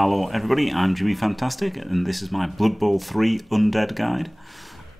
Hello everybody, I'm Jimmy Fantastic and this is my Blood Bowl 3 Undead guide.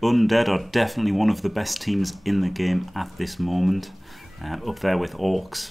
Undead are definitely one of the best teams in the game at this moment. Uh, up there with Orcs.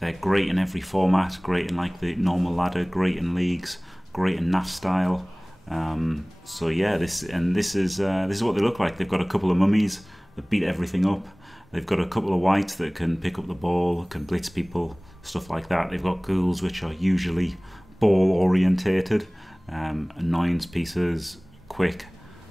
They're great in every format, great in like the normal ladder, great in leagues, great in NAF style. Um, so yeah, this and this is uh, this is what they look like. They've got a couple of mummies that beat everything up. They've got a couple of wights that can pick up the ball, can blitz people, stuff like that. They've got ghouls which are usually ball orientated, um, annoyance pieces, quick,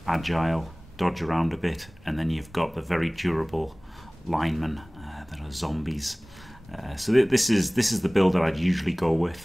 agile, dodge around a bit, and then you've got the very durable linemen uh, that are zombies. Uh, so th this is this is the build that I'd usually go with.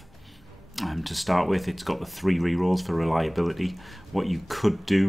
Um, to start with, it's got the three rerolls for reliability. What you could do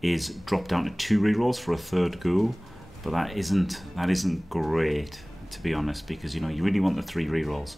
is drop down to two rerolls for a third ghoul, but that isn't that isn't great to be honest, because you know you really want the three rerolls.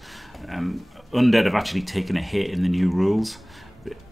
Um, Undead have actually taken a hit in the new rules.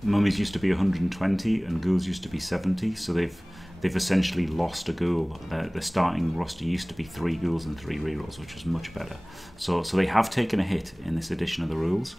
Mummies used to be 120 and ghouls used to be 70, so they've they've essentially lost a ghoul. The, starting roster used to be three ghouls and three rerolls, which was much better. So so they have taken a hit in this edition of the rules,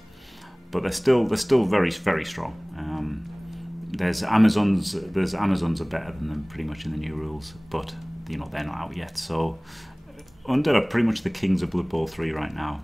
but they're still they're still very very strong. Um, there's Amazons there's Amazons are better than them pretty much in the new rules, but you know they're not out yet. So Undead are pretty much the kings of Blood Bowl 3 right now.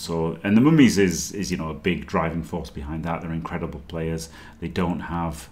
So, and the Mummies is, is, you know, a big driving force behind that. They're incredible players. They don't have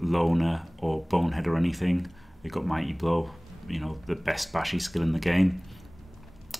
Loner or Bonehead or anything. They've got Mighty Blow, you know, the best bashy skill in the game.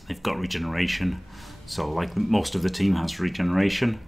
They've got regeneration. So, like most of the team has regeneration.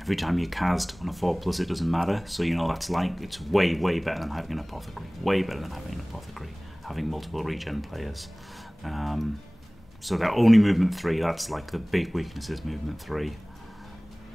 Every time you cast on a 4 plus, it doesn't matter. So, you know, that's like, it's way, way better than having an apothecary. Way better than having an apothecary, having multiple regen players. Um, so they're only movement 3, that's like the big weakness is movement 3.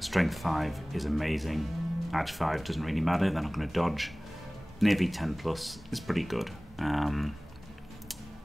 Strength 5 is amazing. Edge 5 doesn't really matter, they're not going to dodge. Navy 10 plus is pretty good. Um,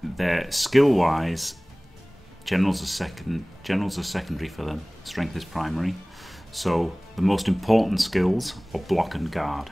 they're skill wise, generals are second. Generals are secondary for them. Strength is primary. So the most important skills are block and guard.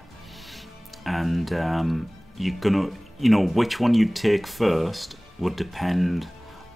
And um, you're gonna, you know, which one you take first would depend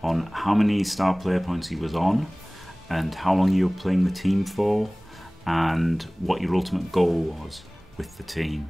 on how many star player points he was on and how long you were playing the team for and what your ultimate goal was with the team.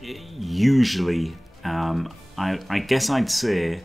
Usually, um, I, I guess I'd say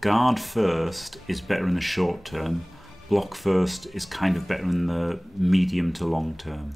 guard first is better in the short term, block first is kind of better in the medium to long term.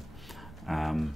Um,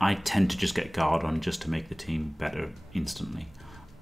I tend to just get guard on just to make the team better instantly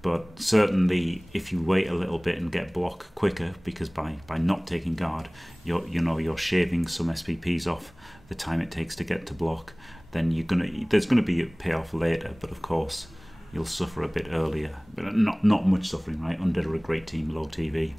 but certainly if you wait a little bit and get block quicker because by by not taking guard you're you know you're shaving some SPPs off the time it takes to get to block then you're gonna there's gonna be a payoff later but of course you'll suffer a bit earlier. But not not much suffering right? Undead are a great team low TV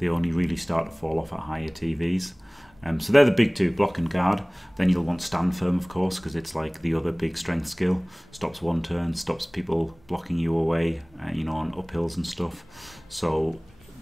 they only really start to fall off at higher TVs um, so they're the big two, block and guard. Then you'll want stand firm, of course, because it's like the other big strength skill. Stops one turn, stops people blocking you away, uh, you know, on uphills and stuff. So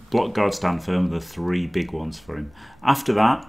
block, guard, stand firm are the three big ones for him. After that,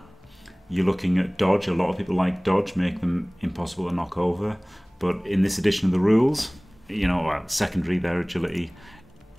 you're looking at dodge. A lot of people like dodge, make them impossible to knock over. But in this edition of the rules, you know, secondary their agility,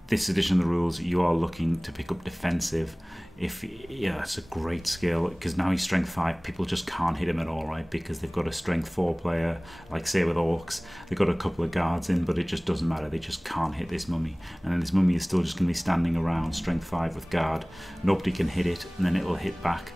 this edition of the rules, you are looking to pick up defensive. If yeah, it's a great skill because now he's strength five. People just can't hit him at all, right? Because they've got a strength four player, like say with orcs, they've got a couple of guards in, but it just doesn't matter. They just can't hit this mummy, and then this mummy is still just going to be standing around, strength five with guard. Nobody can hit it, and then it'll hit back.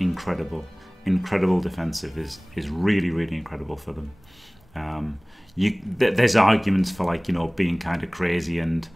Incredible, incredible defensive is is really really incredible for them. Um, you, th there's arguments for like you know being kind of crazy and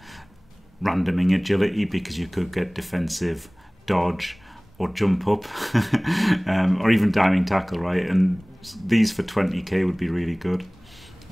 randoming agility because you could get defensive dodge or jump up um, or even diving tackle right? And these for 20k would be really good.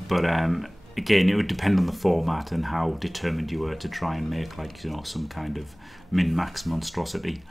But um, again it would depend on the format and how determined you were to try and make like you know some kind of min max monstrosity.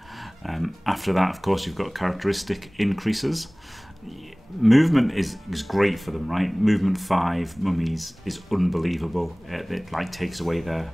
Um, after that of course you've got characteristic increases. Movement is, is great for them right? Movement 5 mummies is unbelievable. It, it like takes away their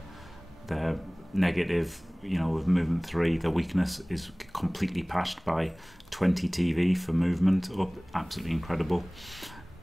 their negative, you know, with movement three, the weakness is completely patched by 20 TV for movement up. Absolutely incredible.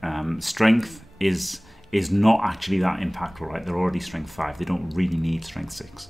Um, strength is is not actually that impactful, right? They're already strength five. They don't really need strength six.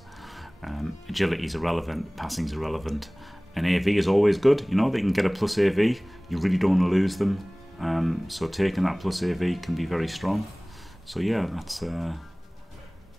Um, agility is irrelevant. Passing is irrelevant. And AV is always good. You know, they can get a plus AV. You really don't want to lose them. Um, so taking that plus AV can be very strong. So yeah, that's uh,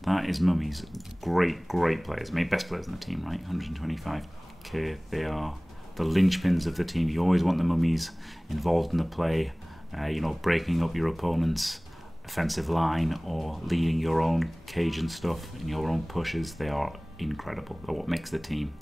that is mummies. Great, great players. Maybe best players in the team, right? 125k. They are the linchpins of the team. You always want the mummies involved in the play. Uh, you know, breaking up your opponent's offensive line or leading your own cage and stuff in your own pushes. They are incredible. They're what makes the team.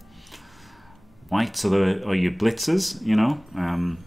Wights are, the, are your blitzers, you know. Um,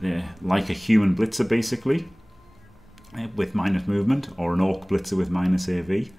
they're like a human blitzer, basically, eh, with minus movement, or an orc blitzer with minus AV.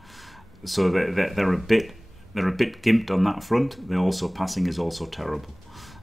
So they're, they're, a bit they're a bit gimped on that front. They're also passing is also terrible.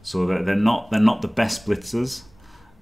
So they're, they're not they're not the best blitzers.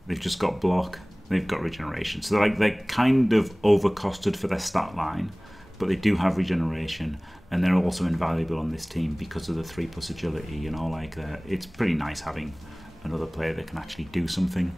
They've just got block. They've got regeneration. So they're like they're kind of overcosted for their stat line, but they do have regeneration, and they're also invaluable on this team because of the three plus agility. You know, like it's pretty nice having another player that can actually do something,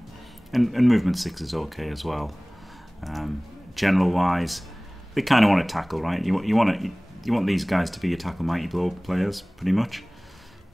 and, and movement six is okay as well. Um, general wise, they kind of want to tackle, right? You you want to you want these guys to be your tackle mighty blow players, pretty much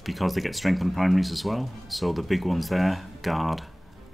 because they get strength on primaries as well. So the big ones there, guard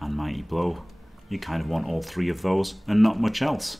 and mighty blow. You kind of want all three of those and not much else.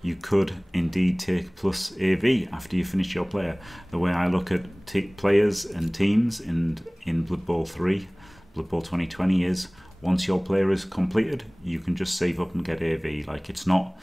You could indeed take plus AV after you finish your player. The way I look at players and teams in, in Blood Bowl 3, Blood Bowl 2020 is once your player is completed, you can just save up and get AV. Like it's not,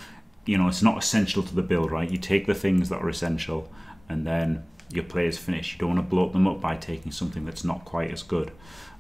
you know, it's not essential to the build, right? You take the things that are essential and then your players finish. You don't want to blow them up by taking something that's not quite as good.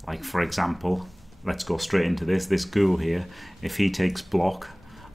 Like for example, let's go straight into this. This ghoul here, if he takes block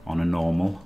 on a normal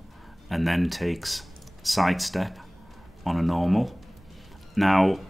and then takes sidestep on a normal. Now,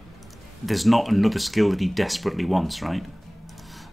there's not another skill that he desperately wants, right?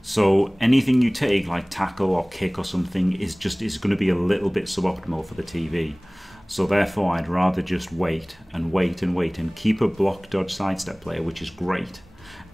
So anything you take, like tackle or kick or something, is just is going to be a little bit suboptimal for the TV. So therefore, I'd rather just wait and wait and wait and keep a block dodge sidestep player, which is great.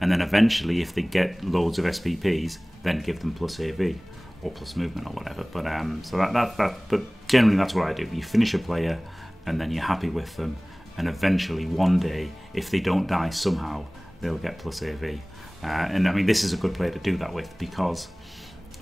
And then eventually, if they get loads of SPPs, then give them plus AV or plus movement or whatever. But um, so that that that. But generally, that's what I do. You finish a player, and then you're happy with them, and eventually, one day, if they don't die somehow, they'll get plus AV. Uh, and I mean, this is a good player to do that with because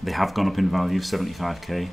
they have gone up in value, 75k,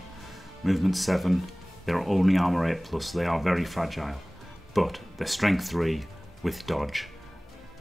movement seven they're only armor 8 plus, they are very fragile. But they're strength 3 with dodge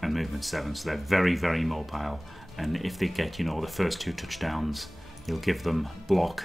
and movement 7, so they're very, very mobile. And if they get, you know, the first two touchdowns, you'll give them block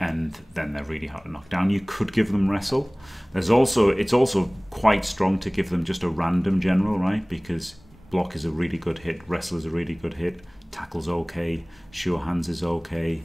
and then they're really hard to knock down. You could give them wrestle. There's also it's also quite strong to give them just a random general, right? Because block is a really good hit, wrestle is a really good hit, tackle's okay, sure hands is okay,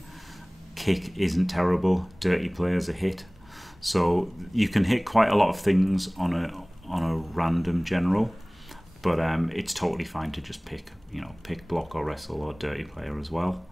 kick isn't terrible, dirty player's a hit. So you can hit quite a lot of things on a on a random general, but um, it's totally fine to just pick you know pick block or wrestle or dirty player as well.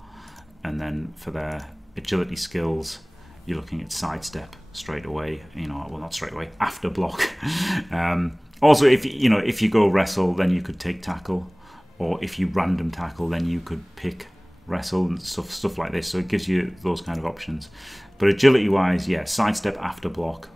And then for their agility skills, you're looking at sidestep straight away. You know, well not straight away after block. um, also, if you know if you go wrestle, then you could take tackle, or if you random tackle, then you could pick wrestle and stuff stuff like this. So it gives you those kind of options. But agility wise, yeah, sidestep after block.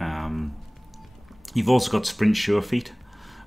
Um, you've also got sprint sure feet,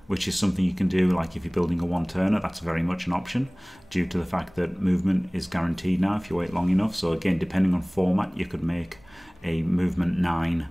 which is something you can do like if you're building a one turner. That's very much an option due to the fact that movement is guaranteed now if you wait long enough. So again, depending on format, you could make a movement nine,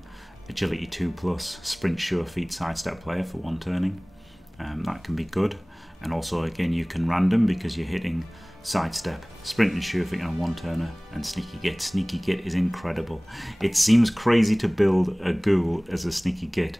agility two plus, sprint sure feet sidestep player for one turning. Um, that can be good. And also, again, you can random because you're hitting sidestep, sprint and sure feet on one turner, and sneaky git. Sneaky git is incredible. It seems crazy to build a ghoul as a sneaky git,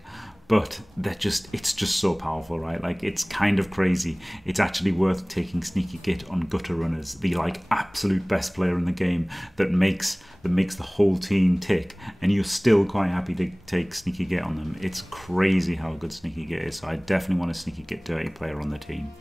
but they're just it's just so powerful right like it's kind of crazy it's actually worth taking sneaky git on gutter runners the like absolute best player in the game that makes that makes the whole team tick and you're still quite happy to take sneaky git on them it's crazy how good sneaky git is so i definitely want a sneaky git dirty player on the team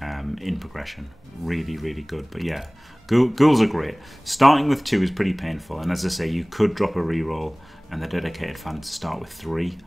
um, in progression. Really, really good. But yeah, ghouls are great. Starting with two is pretty painful, and as I say, you could drop a reroll and the dedicated fan to start with three.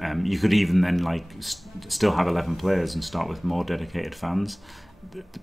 Um, you could even then like st still have 11 players and start with more dedicated fans.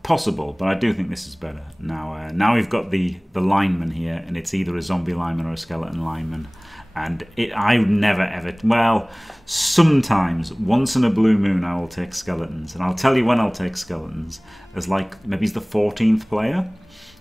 Possible, but I do think this is better. Now, uh, now we've got the the lineman here, and it's either a zombie lineman or a skeleton lineman and it, I would never ever well sometimes once in a blue moon I will take skeletons and I'll tell you when I'll take skeletons as like maybe he's the 14th player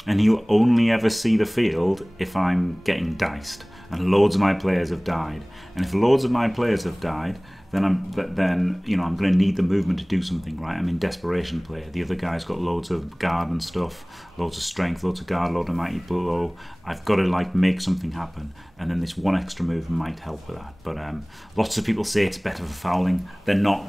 and he'll only ever see the field if I'm getting diced and loads of my players have died. And if loads of my players have died, then I'm then you know I'm going to need the movement to do something right. I'm in desperation play. The other guy's got loads of guard and stuff, loads of strength, loads of guard, loads of mighty blow. I've got to like make something happen, and then this one extra move might help with that. But um, lots of people say it's better for fouling. They're not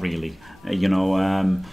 really. You know, um,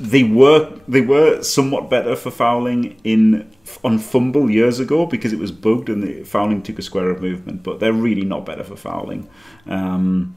they were they were somewhat better for fouling in on FUMBBL years ago because it was bugged and the fouling took a square of movement. But they're really not better for fouling. Um,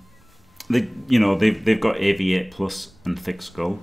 they you know they've they've got AV8 plus and thick skull,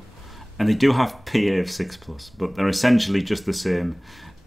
and they do have PA of six plus, but they're essentially just the same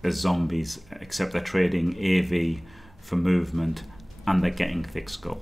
as zombies, except they're trading AV for movement and they're getting thick skull.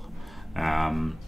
Um,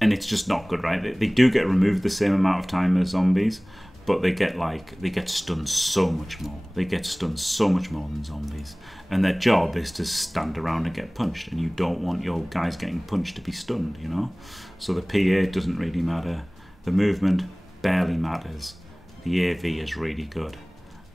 and it's just not good, right? They, they do get removed the same amount of time as zombies, but they get like they get stunned so much more. They get stunned so much more than zombies, and their job is to stand around and get punched. And you don't want your guys getting punched to be stunned, you know. So the PA doesn't really matter. The movement barely matters. The AV is really good.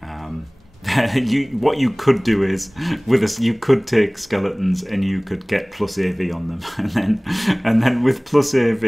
Um, you what you could do is with us you could take skeletons and you could get plus AV on them and then and then with plus AV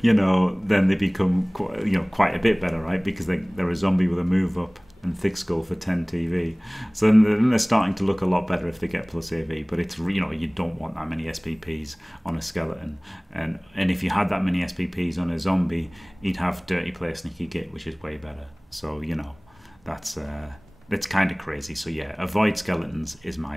you know then they become quite, you know quite a bit better right because they, they're a zombie with a move up and thick skull for 10 TV. So then they're starting to look a lot better if they get plus AV. But it's you know you don't want that many SPPs on a skeleton, and and if you had that many SPPs on a zombie, you'd have dirty play sneaky git, which is way better. So you know that's uh, that's kind of crazy. So yeah, avoid skeletons is my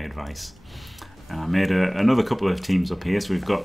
advice. And I made a, another couple of teams up here. So we've got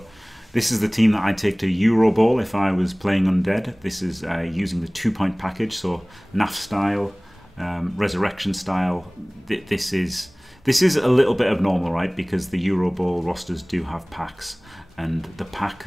this is the team that I'd take to Eurobowl if I was playing Undead. This is uh, using the two point package, so NAF style um, resurrection style. This is this is a little bit abnormal, right? Because the Eurobowl rosters do have packs, and the pack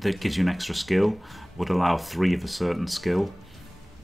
that gives you an extra skill would allow three of a certain skill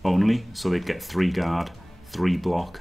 only. So they'd get three guard, three block,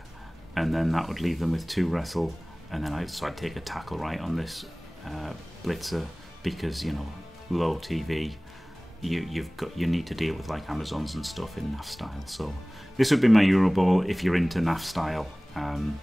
and then that would leave them with two wrestle. And then I so I'd take a tackle right on this uh, blitzer because you know low TV. You you've got you need to deal with like Amazons and stuff in NAF style. So this would be my Euro Eurobowl if you're into NAF style. Um,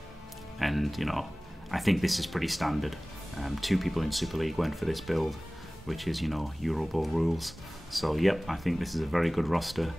and, you know, I think this is pretty standard. Um, two people in Super League went for this build, which is, you know, Euro Eurobowl rules. So, yep, I think this is a very good roster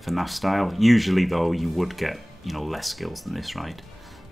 for NAF style. Usually, though, you would get, you know, less skills than this, right?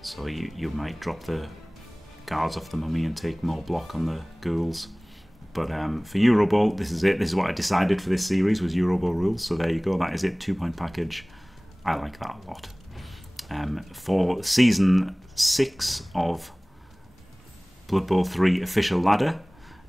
So you, you might drop the guards off the mummy and take more block on the ghouls. But um, for Eurobowl, this is it. This is what I decided for this series was Eurobowl rules. So there you go. That is it. Two point package. I like that a lot. Um, for season six of Blood Bowl 3 official ladder,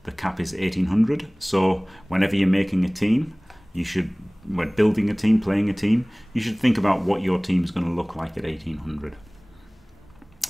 the cap is 1800. So whenever you're making a team, you should, when building a team, playing a team, you should think about what your team's going to look like at 1800.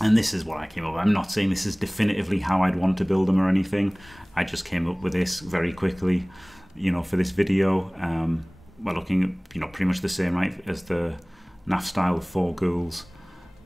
And this is what I came up with. I'm not saying this is definitively how I'd want to build them or anything. I just came up with this very quickly, you know, for this video. Um, we're looking at, you know, pretty much the same, right, as the NAF style of four ghouls,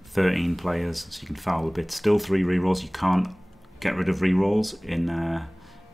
13 players, so you can foul a bit. Still three rerolls. You can't get rid of rerolls in uh,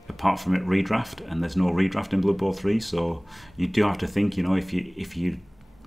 apart from it redraft, and there's no redraft in Blood Bowl 3. So you do have to think, you know, if you if you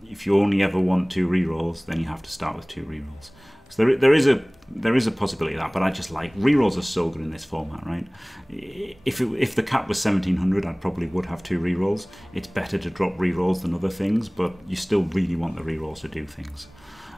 if you only ever want two rerolls, then you have to start with two rerolls. So there, there is a there is a possibility of that, but I just like rerolls are so good in this format, right? If it, if the cap was 1700, I probably would have two rerolls. It's better to drop rerolls than other things, but you still really want the rerolls to do things.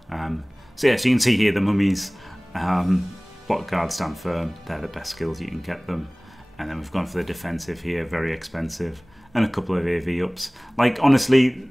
Um, so yeah, so you can see here the mummies, um, block guard stand firm. They're the best skills you can get them. And then we've gone for the defensive here, very expensive, and a couple of AV ups. Like honestly,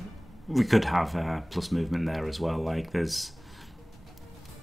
we could have uh, plus movement there as well. Like there's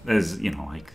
there's you know like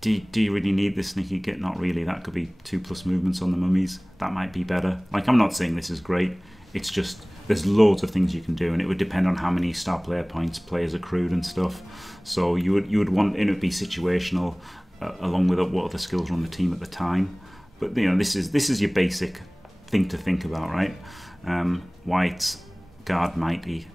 do, do you really need this sneaky git not really. That could be two plus movements on the mummies. That might be better. Like i'm not saying this is great. It's just there's loads of things you can do and it would depend on how many star player points players accrued and stuff. So you would you would want it would be situational uh, along with what other skills are on the team at the time. But you know this is this is your basic thing to think about right? Um, wight guard mighty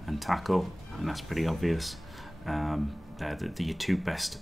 and tackle and that's pretty obvious. Um, they're the, the, your two best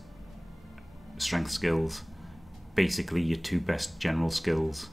strength skills, basically your two best general skills.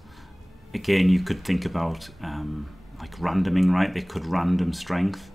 Again, you could think about um, like randoming, right? They could random strength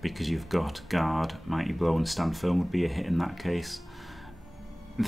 because you've got guard, mighty blow, and stand firm would be a hit in that case.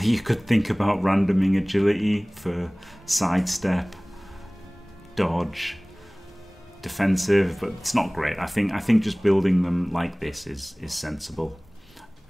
You could think about randoming agility for sidestep, dodge, defensive, but it's not great. I think I think just building them like this is is sensible.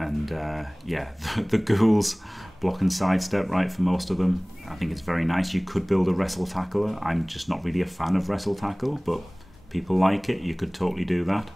And uh, yeah, the, the ghouls block and sidestep right for most of them. I think it's very nice. You could build a wrestle tackler. I'm just not really a fan of wrestle tackle, but people like it. You could totally do that.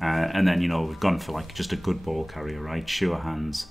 Uh, and then you know we've gone for like just a good ball carrier, right? Sure hands,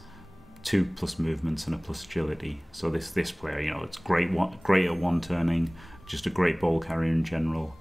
two plus movements and a plus agility. So this this player, you know, it's great, one, great at one turning, just a great ball carrier in general.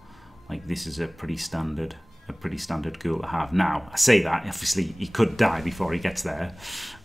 Like this is a pretty standard a pretty standard ghoul to have. Now, I say that, obviously he could die before he gets there,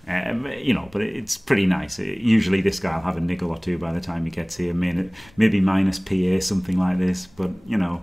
um, you know, but it's pretty nice. usually this guy will have a niggle or two by the time he gets here, maybe minus PA, something like this, but, you know,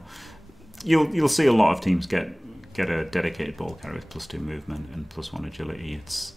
you'll you'll see a lot of teams get get a dedicated ball carrier with plus two movement and plus one agility. It's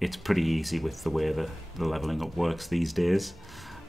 it's pretty easy with the way the, the leveling up works these days.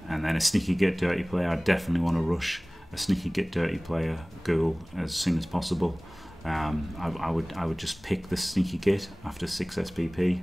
And then a sneaky git dirty player, I definitely want to rush a sneaky git dirty player ghoul as soon as possible. Um, I, I, would I would just pick the sneaky git after six SPP,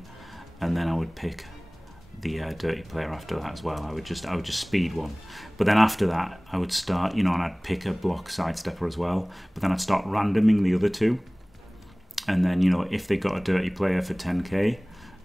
and then I would pick the uh, dirty player after that as well. I would just I would just speed one, but then after that I would start you know and I'd pick a block sidestepper as well. But then I'd start randoming the other two, and then you know if they got a dirty player for 10k,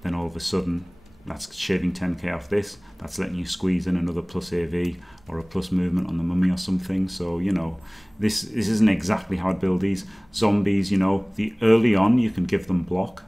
then all of a sudden that's shaving 10k off this. That's letting you squeeze in another plus AV or a plus movement on the mummy or something. So you know, this this isn't exactly how I'd build these zombies. You know, the early on you can give them block.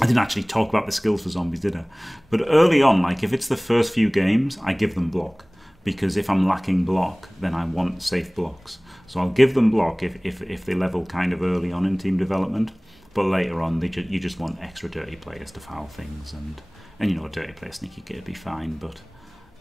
I didn't actually talk about the skills for zombies, did I? But early on, like if it's the first few games, I give them block because if I'm lacking block, then I want safe blocks. So I'll give them block if if if they level kind of early on in team development. But later on, they ju you just want extra dirty players to foul things and and you know, a dirty player sneaky git would be fine, but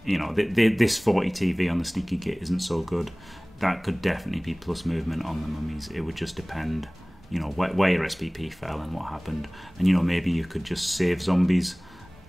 you know, this 40 TV on the sneaky git isn't so good. That could definitely be plus movement on the mummies. It would just depend, you know, where, where your SPP fell and what happened. And you know, maybe you could just save zombies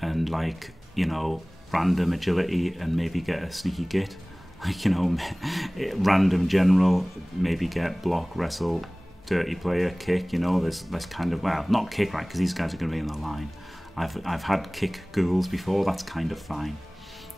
and like, you know, random agility and maybe get a sneaky git. Like, you know, random general, maybe get block, wrestle, dirty player, kick, you know, there's, there's kind of, well, not kick, right, because these guys are going to be in the line. I've, I've had kick ghouls before, that's kind of fine.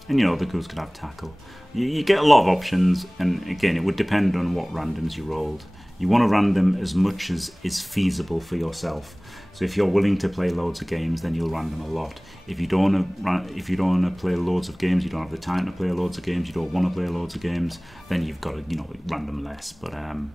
And you know, the ghouls could have tackle. You, you get a lot of options, and again, it would depend on what randoms you rolled. You want to random as much as is feasible for yourself. So if you're willing to play loads of games, then you'll random a lot. If you don't want to, if you don't want to play loads of games, you don't have the time to play loads of games, you don't want to play loads of games, then you've got to you know random less. But um,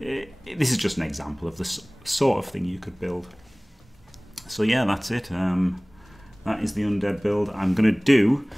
it, this is just an example of the sort of thing you could build so yeah, that's it. Um, that is the undead build. I'm going to do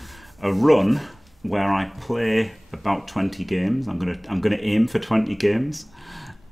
a run where I play about 20 games. I'm going to I'm going to aim for 20 games,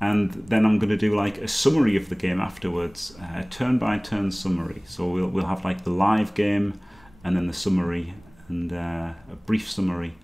and then I'm going to do like a summary of the game afterwards, a turn by turn summary. So we'll we'll have like the live game, and then the summary and uh, a brief summary.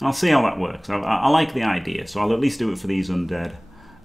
And I'll see how that works. I, I, like the idea, so I'll at least do it for these undead,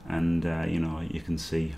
and uh, you know you can see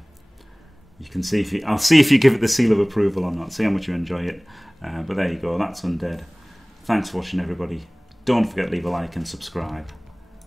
you can see if you, I'll see if you give it the seal of approval or not. See how much you enjoy it. Uh, but there you go. That's Undead. Thanks for watching, everybody. Don't forget leave a like and subscribe.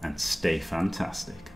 And stay fantastic.